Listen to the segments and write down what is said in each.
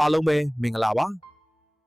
အားလုံးပဲမင်္ဂလာပါ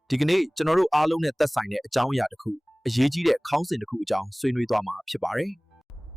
ဒီကနေ့ကျွန်တော်တို့အားလုံးနဲ့သက်ဆိုင်တဲ့အကြောင်းအရာတစ်ခုအရေးကြီးတဲ့ခေါင်းစဉ်တစ်ခုအကြောင်းဆွေးနွေးသွားမှာဖြစ်ပါတယ်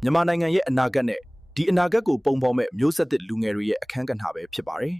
မြန်မာနိုင်ငံရဲ့အနာဂတ်နဲ့ဒီအနာဂတ်ကိုပုံဖော်မဲ့မျိုးဆက်သစ်လူငယ်တွေရဲ့အခန်းကဏ္ဍပဲဖြစ်ပါတယ်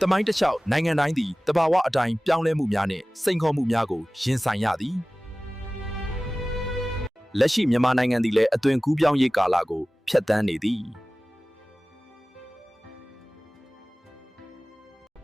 တမိုင်းတစ်လျှောက်နိုင်ငံတိုင်းသည်တဘာဝအတိုင်းပြောင်းလဲမှုများနဲ့စိန်ခေါ်မှုများကိုရင်ဆိုင်ရသည်လက်ရှိမြန်မာနိုင်ငံသည်လည်းအသွင်ကူးပြောင်းရေးကာလကိုဖျက်ဆီးနေသည်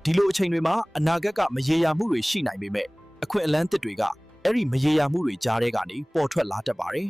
ဒီလိုအချိန်တွေမှာအနာဂတ်ကမရေရာမှုတွေရှိနိုင်ပေမဲ့အခွင့်အလမ်းတစ်တွေကအဲ့ဒီမရေရာမှုတွေကြားထဲကနေပေါ်ထွက်လာတတ်ပါတယ်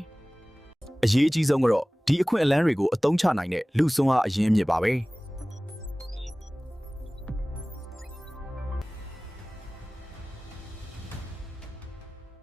။အရေးအကြီးဆုံးကတော့ဒီအခွင့်အလမ်းတွေကိုအသုံးချနိုင်တဲ့လူစွမ်းအားအရင်းအမြစ်ပါပဲ။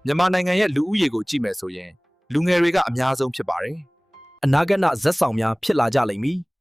မြန်မာနိုင်ငံရဲ့လူဦးရေကိုကြည့်မယ်ဆိုရင်လူငယ်တွေကအများဆုံးဖြစ်ပါတယ်။အနာဂတ်နဇက်ဆောင်များဖြစ်လာကြလိမ့်မည်။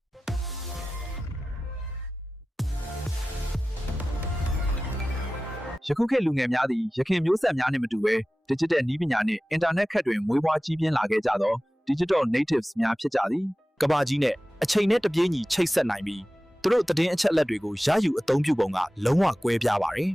ယခုခေတ်လူငယ်များသည်ယခင်မျိုးဆက်များနှင့်မတူဘဲ digital နည်းပညာနှင့် internet ခက်တွင်မွေးဖွားကြီးပြင်းလာခဲ့ကြသော digital natives များဖြစ်ကြသည်ကဘာကြီးနဲ့အချိန်နဲ့တပြေးညီချိတ်ဆက်နိုင်ပြီးသူတို့သတင်းအချက်အလက်တွေကိုရယူအသုံးပြုပုံကလုံးဝကွဲပြားပါတယ်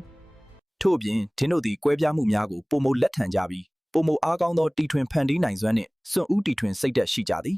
ထို့အပြင်ဒင်းတို့သည်ကွဲပြားမှုများကိုပုံမလက်ထန်ကြပြီးပုံမအားကောင်းသောတီထွင်ဖန်တီးနိုင်စွမ်းနှင့်စွန့်ဦးတီထွင်စိတ်သက်ရှိကြသည်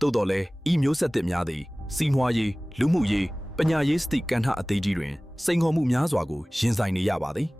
သို့တော်လည်းဤမျိုးဆက်သစ်များသည်စီးမွားရေးလူမှုရေးပညာရေးစတိကဏ္ဍအသေးကြီးတွင် စိန်ခေါ်မှုများစွာကိုရင်ဆိုင်နေရပါသည်။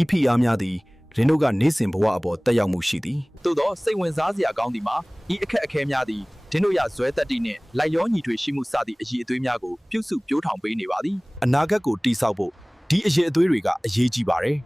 EPR များသည်ရင်းတို့ကနေ့စဉ်ဘဝအပေါ်တက်ရောက်မှုရှိသည်။သို့သောစိတ်ဝင်စားစရာကောင်းသည်မှာဤအခက်အခဲများသည်ဒင်းတို့ရဇွဲတက်တီနှင့်လိုက်ရောညီထွေရှိမှုစသည့်အရေးအသွေးများကိုပြုစုပြောထောင်ပေးနေပါသည်။အနာဂတ်ကိုတိဆောက်ဖို့ဒီအရေးအသွေးတွေကအရေးကြီးပါတယ်။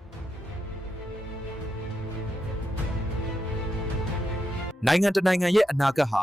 နိုင်ငံတနိုင်ငံရဲ့အနာဂတ်ဟာ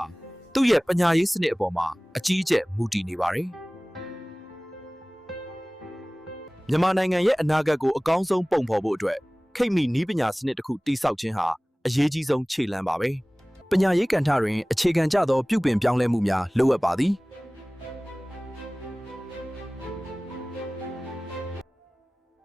သူ့ရဲ့ပညာရေးစနစ်အပေါ်မှာအကြီးအကျယ်မူတည်နေပါတယ်။ မြန်မာနိုင်ငံရဲ့အနာဂတ်ကိုအကောင်းဆုံးပုံဖော်ဖို့အတွက်ခိတ်မီနီးပညာစနစ်တစ်ခုတိစောက်ခြင်းဟာအရေးကြီးဆုံးခြေလှမ်းပါပဲ။ပညာရေးကဏ္ဍတွင်အခြေခံကျသောပြုပြင်ပြောင်းလဲမှုများလိုအပ်ပါသည်။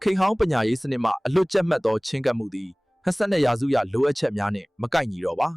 ခိဟောင်းပညာရေးစနစ်မှအလွတ်ကျက်မှတ်သောချင်းကပ်မှုသည်22ရာစုရလိုအပ်ချက်များနှင့်မကိုက်ညီတော့ပါ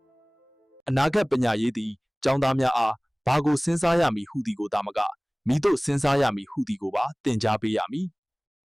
။အနာဂတ်ပညာရေးသည်ကျောင်းသားများအားဘာကိုစဉ်းစားရမည်ဟုသည်ကိုသာမက မိတို့စဉ်းစားရမည်ဟုသည်ကိုပါသင်ကြားပေးရမည်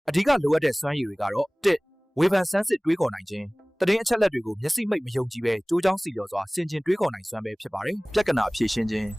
အဓိကလိုအပ်တဲ့စွမ်းရည်တွေကတော့1ဝေဖန်ဆန်းစစ်တွေးခေါ်နိုင်ခြင်းတရင်အချက်လက်တွေကိုမျက်စိမိတ်မယုံကြည်ပဲကြိုးချောင်းစီလျော်စွာဆင်ခြင်တွေးခေါ်နိုင်စွမ်းပဲဖြစ်ပါတယ်ပြက်ကနာဖြည့်ရှင်းခြင်း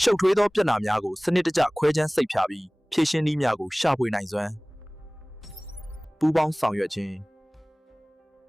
ရှုပ်ထွေးသောပြက်နာများကိုစနစ်တကျခွဲခြမ်းစိတ်ဖြာပြီးဖြည့်ရှင်းနည်းများကိုရှာဖွေနိုင်စွမ်းပူးပေါင်းဆောင်ရွက်ခြင်း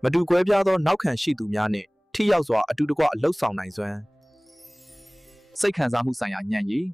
မတူကွဲပြားသောနောက်ခံရှိသူများနှင့်ထိရောက်စွာအတူတကွအလုပ်ဆောင်နိုင်စွမ်းစိတ်ခံစားမှုဆိုင်ရာဉာဏ်ရည်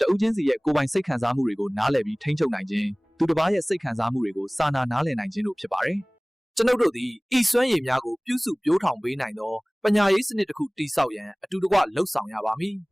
တဦးချင်းစီရဲ့ကိုယ်ပိုင်စိတ်ခံစားမှုတွေကိုနားလည်ပြီးထိန်းချုပ်နိုင်ခြင်းသူတစ်ပါးရဲ့စိတ်ခံစားမှုတွေကိုစာနာနားလည်နိုင်ခြင်းတို့ဖြစ်ပါတယ်။ကျွန်ုပ်တို့သည်ဤစွမ်းရည်များကိုပြုစုပြောထောင်ပေးနိုင်သောပညာရေးစနစ်တစ်ခုတည်ဆောက်ရန်အတူတကွလှုပ်ဆောင်ရပါမည်။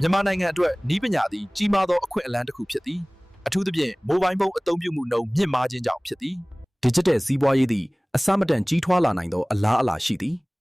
မြန်မာနိုင်ငံအတွက်ဤပညာသည်ကြီးမားသောအခွင့်အလမ်းတစ်ခုဖြစ်သည်။အထူးသဖြင့်မိုဘိုင်းဖုန်းအသုံးပြုမှုနှုန်းမြင့်မားခြင်းကြောင့်ဖြစ်သည်။ Digital စီးပွားရေးသည်အစမတန်ကြီးထွားလာနိုင်သောအလားအလာရှိသည်။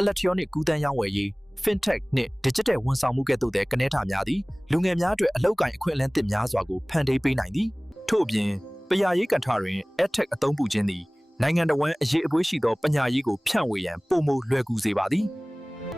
electronic ကူးတန်းရောင်းဝယ်ရေး fintech နှင့် digital ဝန်ဆောင်မှုကဲ့သို့တဲ့ကနေထာများသည်လူငယ်များအတွက်အလောက်ကိုင်းအခွင့်အလမ်းသစ်များစွာကိုဖန်တီးပေးနိုင်သည်ထို့အပြင်ပညာရေးကဏ္ဍတွင် edtech အသုံးပြုခြင်းသည်နိုင်ငံတော်ဝန်အရေးအပွေးရှိသောပညာရေးကိုဖြန့်ဝေရန်ပုံမလွယ်ကူစေပါသည်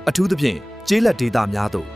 အထူးသဖြင့်ကျေးလက်ဒေသများသို့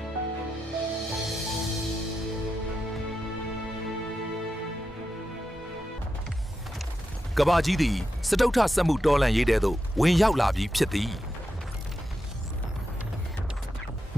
ကဘာကြီးသည်စတုထဆက်မှုတော်လန်ရေးတဲသို့ဝင်ရောက်လာပြီးဖြစ်သည်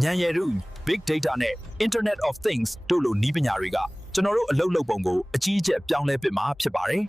ဉာဏ်ရည်ရု Big Data နဲ့ Internet of Things တို့လိုနည်းပညာတွေကကျွန်တော်တို့အလုပ်လုပ်ပုံကိုအကြီးအကျယ်ပြောင်းလဲပစ်မှာဖြစ်ပါတယ်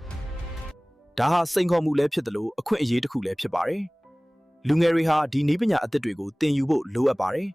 ။ဒါဟာစိန်ခေါ်မှုလည်းဖြစ်တယ်လို့အခွင့်အရေးတစ်ခုလည်းဖြစ်ပါတယ်။လူငယ်တွေဟာဒီနည်းပညာအသစ်တွေကိုသင်ယူဖို့လိုအပ်ပါတယ်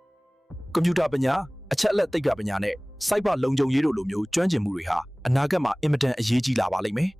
။ကွန်ပျူတာပညာအချက်အလက်သိပ္ပံပညာနဲ့စိုက်ဘာလုံခြုံရေးတို့လိုမျိုးကျွမ်းကျင်မှုတွေဟာအနာဂတ်မှာအင်မတန်အရေးကြီးလာပါလိမ့်မယ်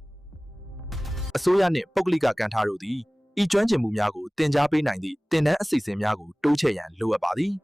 ။အစိုးရနှင့်ပုဂ္ဂလိကကဏ္ဍတို့သည် ဤကျွမ်းကျင်မှုများကိုတင် जा ပေးနိုင်သည့်တင်နန်းအစီအစဉ်များကိုတိုးချဲ့ရန်လိုအပ်ပါသည်။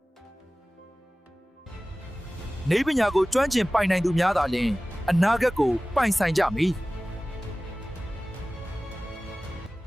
နေပညာကိုကျွမ်းကျင်ပိုင်နိုင်သူများသာလျှင်အနာဂတ်ကိုပိုင်ဆိုင်ကြမည်။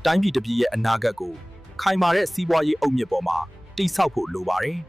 တိုင်းပြည်တစ်ပြည်ရဲ့အနာဂတ်ကိုခိုင်မာတဲ့စီးပွားရေးအုတ်မြစ်ပေါ်မှာတိဆောက်ဖို့လိုပါတယ်။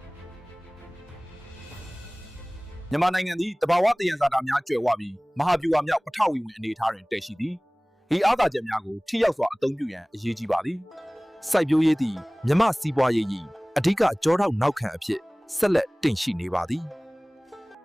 မြန်မာနိုင်ငံသည်တဘာဝတယံဇာတာများကျွယ်ဝပြီးမဟာဗျူဟာမြောက်ပထဝီဝင်အနေအထားတွင်တည်ရှိသည်။ ဤအားသာချက်များကိုထိရောက်စွာအသုံးပြုရန်အရေးကြီးပါသည်။စိုက်ပျိုးရေးသည်မြမစီးပွားရေးကြီးအဓိကကြောထောက်နောက်ခံအဖြစ်ဆက်လက်တင့်ရှိနေပါသည်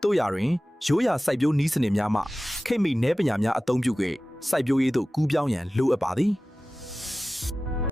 တို့ရာတွင်ရိုးရာစိုက်ပျိုးနည်းစနစ်များမှခိမိ내ပညာများအသုံးပြု၍စိုက်ပျိုးရေးသို့ကူးပြောင်းရန်လိုအပ်ပါသည်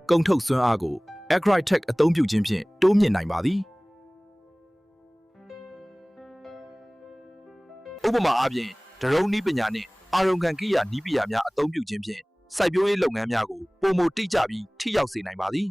ကုန်ထုတ်စွမ်းအားကို Agritech အသုံးပြုခြင်းဖြင့်တိုးမြင့်နိုင်ပါသည်ဥပမာအားဖြင့်ဒရုန်းနည်းပညာနှင့် အာရုံခံကိရိယာနည်းပညာများအသုံးပြုခြင်းဖြင့်စိုက်ပျိုးရေးလုပ်ငန်းများကိုပုံမတိကျပြီးထိရောက်စေနိုင်ပါသည်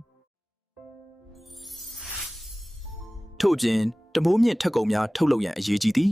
ထို့အပြင်တမိုးမြင့်ထက်ကုန်များထုတ်လုပ်ရန်အရေးကြီးသည်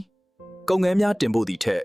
ကုန်ငန်းများတင်ပို့သည့်ထက်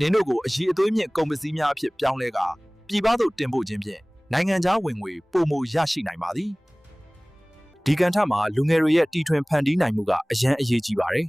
နင်တို့ကိုအရေးအသွေးမြင့်ကုန်ပစ္စည်းများအဖြစ်ပြောင်းလဲကာပြည်ပသို့တင်ပို့ခြင်းဖြင့်နိုင်ငံခြားဝင်ငွေပုံမရရှိနိုင်ပါသည်ဒီကန်ထမှာလူငယ်တွေရဲ့တီထွင်ဖန်တီးနိုင်မှုကအရန်အရေးကြီးပါတယ်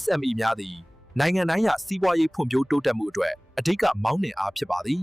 SME များသည်နိုင်ငံတိုင်းရစီးပွားရေးဖွံ့ဖြိုးတိုးတက်မှုအတွက်အဓိကမောင်းနှင်အားဖြစ်ပါသည်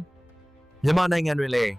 မြန်မာနိုင်ငံတွင်လည်း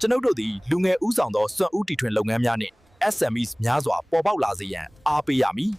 ကျွန်ုပ်တို့သည်လူငယ်ဦးဆောင်သောစွန့်ဦးတီထွင်လုပ်ငန်းများနှင့် SMEs များစွာပေါ်ပေါက်လာစေရန်အားပေးရမည်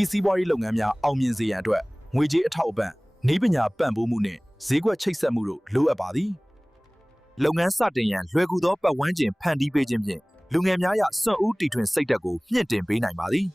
ဤစီးပွားရေးလုပ်ငန်းများအောင်မြင်စေရန်အတွက်ငွေကြေးအထောက်အပံ့နည်းပညာပံ့ပိုးမှုနှင့်ဈေးကွက်ချိတ်ဆက်မှုတို့လိုအပ်ပါသည်လုပ်ငန်းစတင်ရန်လွယ်ကူသောပတ်ဝန်းကျင်ဖန်တီးပေးခြင်းဖြင့်လူငယ်များရစွန့်ဦးတီထွင်စိတ်ဓာတ်ကိုမြင့်တင်ပေးနိုင်ပါသည်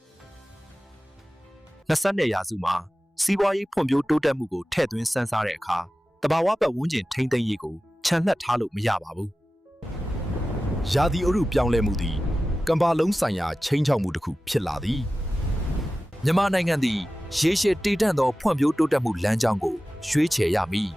22ရာစုမှာစီးပွားရေးဖွံ့ဖြိုးတိုးတက်မှုကိုထည့်သွင်းစမ်းစားတဲ့အခါတဘာဝပတ်ဝန်းကျင်ထိန်းသိမ်းရေးကိုခြံလှပ်ထားလို့မရပါဘူး။ရာသီဥတုပြောင်းလဲမှုသည်ကမ္ဘာလုံးဆိုင်ရာချိန်ချောက်မှုတစ်ခုဖြစ်လာသည်။မြန်မာနိုင်ငံသည်ရေရှည်တည်တံ့သောဖွံ့ဖြိုးတိုးတက်မှုလမ်းကြောင်းကိုရွေးချယ်ရမည်။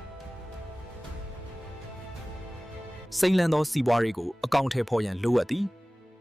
စိမ့်လန်းသောစီးပွားရေးကိုအကောင့်ထဲပေါ်ရန်လိုအပ်သည်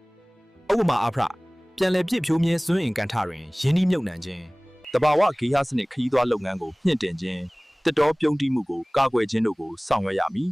။ဥပမာအားဖြင့်ပြန်လည်ပြည့်ဖြိုးမြဲစွမ်းအင်ကန်ထတွင်ယင်းနှိမြုပ်နှံခြင်း တဘာဝဂေဟစနစ်ခရီးသွားလုပ်ငန်းကိုမြင့်တင်ခြင်းတစ်တော်ပြုံးတိမှုကိုကာကွယ်ခြင်းတို့ကိုဆောင်ရွက်ရမည်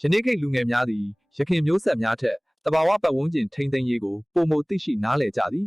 ယနေ့ခေတ်လူငယ်များသည်ရခင်မျိုးဆက်များထက်တဘာဝပတ်ဝန်းကျင်ထိန်းသိမ်းရေးကိုပုံမသိရှိနားလည်ကြသည်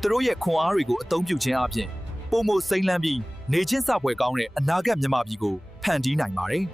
သူတို့ရဲ့ခွန်အားတွေကိုအသုံးပြုခြင်းအပြင်ပုံမစိမ့်လန်းပြီးနေချင်းစပွဲကောင်းတဲ့အနာဂတ်မြန်မာပြည်ကိုဖန်တီးနိုင်ပါတယ်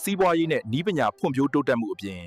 စီးပွားရေးနဲ့ဤပညာဖွံ့ဖြိုးတိုးတက်မှုအပြင်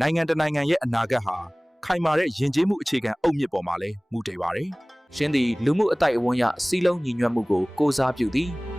နိုင်ငံတနိုင်ငံရဲ့အနာဂတ်ဟာ ခိုင်မာတဲ့ယဉ်ကျေးမှုအခြေခံအုတ်မြစ်ပေါ်မှာလည်းမူတည်ပါတယ်ရှင်သည်လူမှုအတိုက်အဝန်းရစီလုံးညီညွတ်မှုကိုကိုးစားပြုသည်။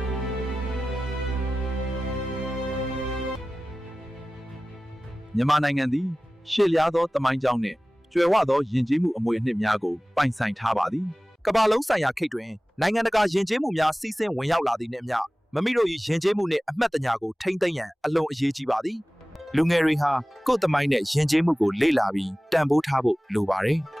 မြန်မာနိုင်ငံသည်ရှေ့လျားသောတမိုင်းကြောင်းနှင့်ကျွယ်ဝသောယဉ်ကျေးမှုအမွေအနှစ်များကိုပိုင်ဆိုင်ထားပါသည်။ကမ္ဘာလုံးဆိုင်ရာခိတ်တွင်နိုင်ငံတကာယဉ်ကျေးမှုများစီးဆင်းဝင်ရောက်လာသည့်နှင့်အမျှမမိတို့၏ယဉ်ကျေးမှုနှင့်အမှတ်တညာကိုထိမ့်သိမ်းရန်အလွန်အရေးကြီးပါသည်။ လူငယ်တွေဟာကိုယ့်တမိုင်းနဲ့ယဉ်ကျေးမှုကိုလေ့လာပြီးတန်ဖိုးထားဖို့လိုပါတယ်။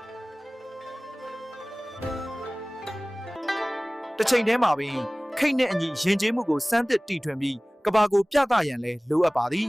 တစ်ချိန်တည်းမှာပင်ခိတ်နဲ့အညီယဉ်ကျေးမှုကိုစမ်းသစ်တီထွင်ပြီးကဘာကိုပြသရန်လဲလိုအပ်ပါသည်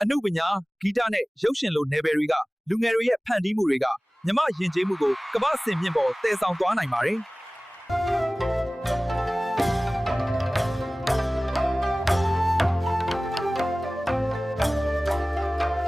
အမှုပညာဂီတနဲ့ရုပ်ရှင်လိုနယ်ပယ်တွေကလူငယ်တွေရဲ့ဖန်တီးမှုတွေကမြမယဉ်ကျေးမှုကိုကမ္ဘာစင်မြင့်ပေါ်တည်ဆောင်သွားနိုင်ပါတယ်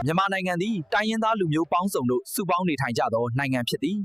မြန်မာနိုင်ငံသည်တိုင်းရင်းသားလူမျိုးပေါင်းစုံတို့စုပေါင်းနေထိုင်ကြသောနိုင်ငံဖြစ်သည်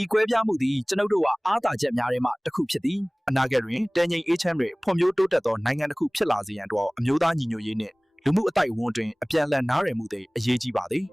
ဤကွဲပြားမှုသည်ကျွန်ုပ်တို့ကအားသာချက်များထဲမှတစ်ခုဖြစ်သည်အနာဂတ်တွင်တန်ငိမ်အေးချမ်းတွေဖွံ့ဖြိုးတိုးတက်သောနိုင်ငံတစ်ခုဖြစ်လာစေရန်တော့အမျိုးသားညီညွတ်ရေးနှင့်လူမှုအတိုက်အဝန်းတွင်အပြန်အလှန်နားရည်မှုတွေအရေးကြီးပါသည်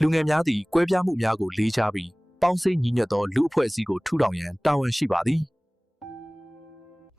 လူငယ်များသည်ကွဲပြားမှုများကိုလေးစားပြီးပေါင်းစည်းညီညွတ်သောလူအဖွဲ့အစည်းကိုထူထောင်ရန်တာဝန်ရှိပါသည်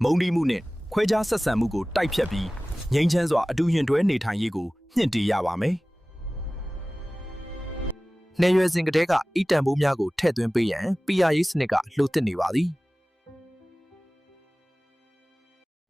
မုံဒီမှုနှင့်ခွဲခြားဆက်ဆံမှုကိုတိုက်ဖြတ်ပြီးငြိမ်းချမ်းစွာအတူယှဉ်တွဲနေထိုင်ရေးကိုမြင့်တင်ရပါမယ် နေရွယ်စဉ်ကတည်းကအီတန်ဘိုးများကိုထည့်သွင်းပေးရန် PR ရေးစနစ်ကလှုပ်သစ်နေပါသည်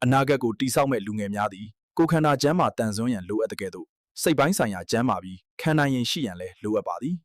အနာဂတ်ကိုတိစောက်မဲ့လူငယ်များသည်ကိုယ်ခန္ဓာကျန်းမာတန်ဆွမ်းရန်လိုအပ်တဲ့ကဲ့သို့စိတ်ပိုင်းဆိုင်ရာကျန်းမာပြီးခံနိုင်ရင်ရှိရန်လည်းလိုအပ်ပါသည်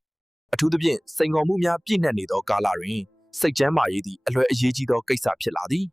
အထူးသဖြင့်စိန်ခေါ်မှုများပြည့်နှက်နေသောကာလတွင်စိတ်ကျန်းမာရေးသည်အလွယ်အရေးကြီးသောကိစ္စဖြစ်လာသည်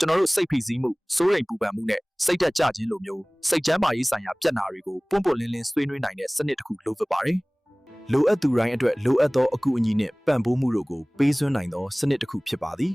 ကျွန်တော်တို့စိတ်ဖိစီးမှုစိုးရိမ်ပူပန်မှုနဲ့စိတ်ဓာတ်ကျခြင်းလိုမျိုးစိတ်ကျန်းမာရေးဆိုင်ရာပြဿနာတွေကိုပွန့်ပွန့်လင်းလင်းဆွေးနွေးနိုင်တဲ့စနစ်တစ်ခုလိုဖြစ်ပါတယ်။လိုအပ်သူတိုင်းအတွက်လိုအပ်သောအကူအညီနဲ့ပံ့ပိုးမှုတို့ကိုပေးစွမ်းနိုင်သောစနစ်တစ်ခုဖြစ်ပါသည်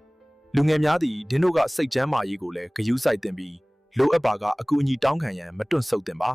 ။လူငယ်များသည်ဒင်းတို့ကစိတ်ကျန်းမာရေးကိုလည်းဂရုစိုက်တင်ပြီးလိုအပ်ပါကအကူအညီတောင်းခံရန်မတွန့်ဆုတ်တင်ပါ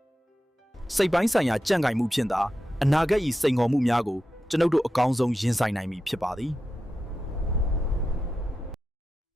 ။စိတ်ပိုင်းဆိုင်ရာကြံ့ခိုင်မှုဖြင့်သာအနာဂတ်၏စိန်ခေါ်မှုများကိုကျွန်ုပ်တို့အကောင်းဆုံးရင်ဆိုင်နိုင်မည်ဖြစ်ပါသည်။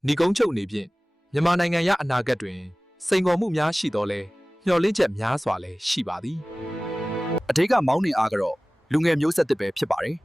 ညီကုန်းချုပ်နေဖြင့်မြန်မာနိုင်ငံရအနာဂတ်တွင် စိန်ခေါ်မှုများရှိတော်လဲမျှော်လင့်ချက်များစွာလည်းရှိပါသည်အထက်ကမောင်းနှင်အားကတော့လူငယ်မျိုးဆက်သစ်ပဲဖြစ်ပါတယ်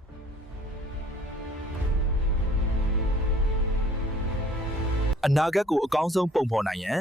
အနာဂတ်ကိုအကောင်းဆုံးပုံဖော်နိုင်ရန်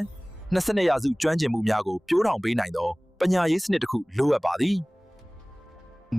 22ရာစုကျွမ်းကျင်မှုများကိုပြိုးထောင်ပေးနိုင်သောပညာရေးစနစ်တစ်ခုလိုအပ်ပါသည်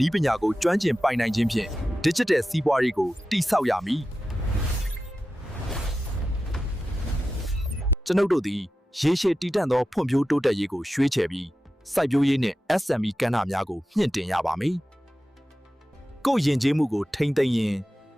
ဤပညာကိုကျွမ်းကျင်ပိုင်နိုင်ခြင်းဖြင့် digital စီးပွားရေးကိုတိဆောက်ရမည် ကျွန်ုပ်တို့သည်ရေရှည်တည်တံ့သောဖွံ့ဖြိုးတိုးတက်ရေးကိုရွှေ့ချယ်ပြီးစိုက်ပျိုးရေးနှင့် SME ကဏ္ဍများကိုမြင့်တင်ရပါမယ်ကိုယ့်ယဉ်ကျေးမှုကိုထိမ့်သိမ်းရင်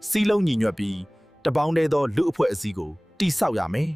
စီးလုံးညီညွတ်ပြီးတပေါင်းတည်းသောလူအဖွဲ့အစည်းကိုတိဆောက်ရမယ်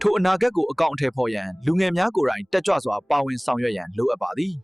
ထိုအနာဂတ်ကိုအကောင့်အထည်ဖော်ရန်လူငယ်များကိုယ်တိုင်တက်ကြွစွာပါဝင်ဆောင်ရွက်ရန်လိုအပ်ပါသည်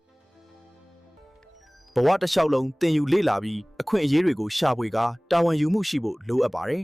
ဘဝတစ်လျှောက်လုံးသင်ယူလေ့လာပြီးအခွင့်အရေးတွေကိုရှာဖွေကာတာဝန်ယူမှုရှိဖို့လိုအပ်ပါတယ်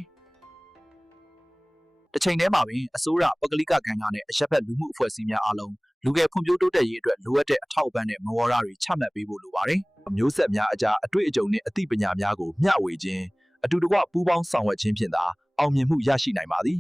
တစ်ချိန်တည်းမှာပင်အစိုးရပကလိကကဏ္ဍနဲ့အရက်ဖက်လူမှုအဖွဲ့အစည်းများအားလုံးလူငယ်ဖွံ့ဖြိုးတိုးတက်ရေးအတွက်လိုအပ်တဲ့အထောက်အပံ့နဲ့မဝါဒတွေချမှတ်ပေးဖို့လိုပါတယ်မျိုးဆက်များအကြားအတွေ့အကြုံနဲ့အသိပညာများကိုမျှဝေခြင်းအတူတကွပူးပေါင်းဆောင်ရွက်ခြင်းဖြင့်သာအောင်မြင်မှုရရှိနိုင်ပါသည်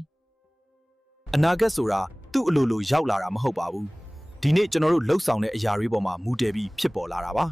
အနာဂတ်ဆိုတာသူ့အလိုလိုရောက်လာတာမဟုတ်ပါဘူးဒီနေ့ကျွန်တော်တို့လှုပ်ဆောင်တဲ့အရာတွေပေါ်မှာမူတည်ပြီးဖြစ်ပေါ်လာတာပါ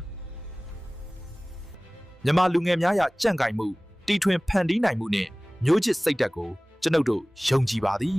မြန်မာလူငယ်များရကြန့်ကင်မှုတီထွင်ဖန်တီးနိုင်မှုနဲ့မျိုးချစ်စိတ်ဓာတ်ကို ကျွန်ုပ်တို့ယုံကြည်ပါသည်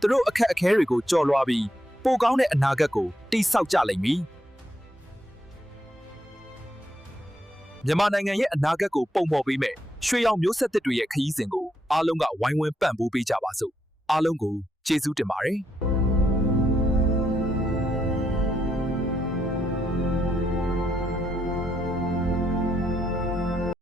သူတို့အခက်အခဲတွေကိုကြော်လွှားပြီးပိုကောင်းတဲ့အနာဂတ်ကိုတိဆောက်ကြလိမ့်မည်မြန်မာနိုင်ငံရဲ့အနာဂတ်ကိုပုံဖော်ပေးမဲ့ရွှေရောင်မျိုးဆက်သစ်တွေရဲ့ခရီးစဉ်ကိုအားလုံးကဝိုင်းဝန်းပံ့ပိုးပေးကြပါစို့အားလုံးကိုကျေးဇူးတင်ပါတယ်